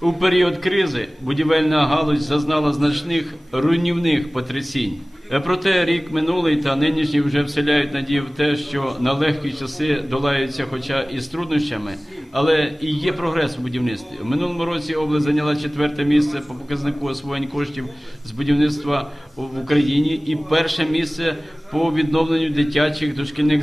У період кризи будівельна галузь зазнала значних руйнівних потрясінь. Е, Проте рік минулий та нинішній вже вселяють надію в те, що на легкі часи долаються, хоча і з труднощами, але і є прогрес у будівництві. У минулому році область зайняла четверте місце по показнику освоєнь коштів з будівництва в Україні і перше місце по відновленню дитячих дошкільних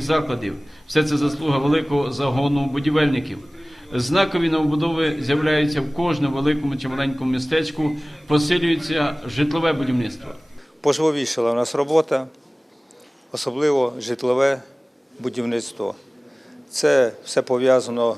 закладів. Все це заслуга великого загону будівельників. Знакові новобудови з'являються в кожному великому чи маленькому містечку, посилюється житлове будівництво. Пожвавішала у нас робота, особливо житлове будівництво. Це все пов'язано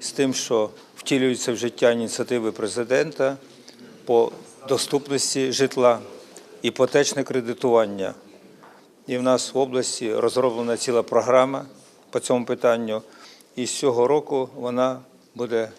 з тим, що втілюються в життя ініціативи президента по доступності житла, іпотечне кредитування. І в нас в області розроблена ціла програма по цьому питанню, і з цього року вона буде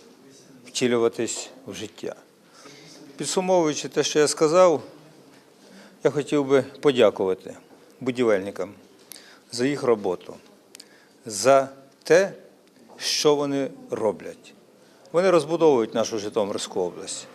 втілюватись в життя. Підсумовуючи те, що я сказав, я хотів би подякувати будівельникам за їх роботу, за те, що вони роблять. Вони розбудовують нашу Житомирську область.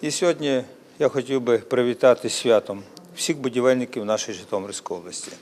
І сьогодні я хотів би привітати святом всіх будівельників нашої Житомирської області,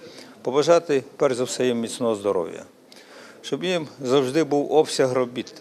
побажати, перш за все, їм міцного здоров'я, щоб їм завжди був обсяг робіт,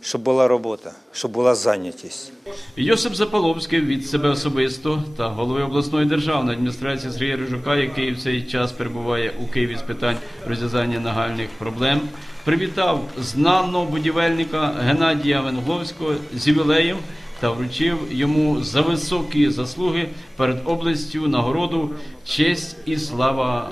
щоб була робота, щоб була зайнятість. Йосип Запаловський від себе особисто та голови обласної державної адміністрації Сергія Рижука, який в цей час перебуває у Києві з питань розв'язання нагальних проблем, привітав знаного будівельника Геннадія Венгловського з ювілеєм та вручив йому за високі заслуги перед областю нагороду честь і слава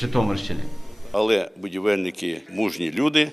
Житомирщини. Але будівельники мужні люди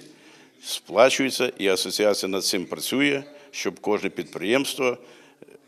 сплачуються, і асоціація над цим працює, щоб кожне підприємство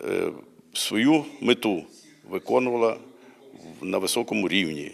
е, свою мету виконувало на високому рівні.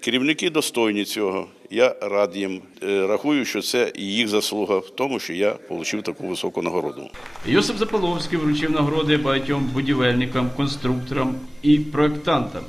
Керівники достойні цього. Я рад їм. Е, Рахую, що це їх заслуга в тому, що я отримав таку високу нагороду. Йосип Запаловський вручив нагороди багатьом будівельникам, конструкторам і проєктантам.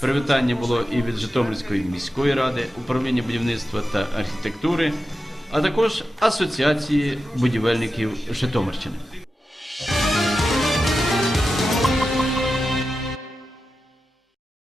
Привітання було і від Житомирської міської ради, управління будівництва та архітектури, а також Асоціації будівельників Житомирщини.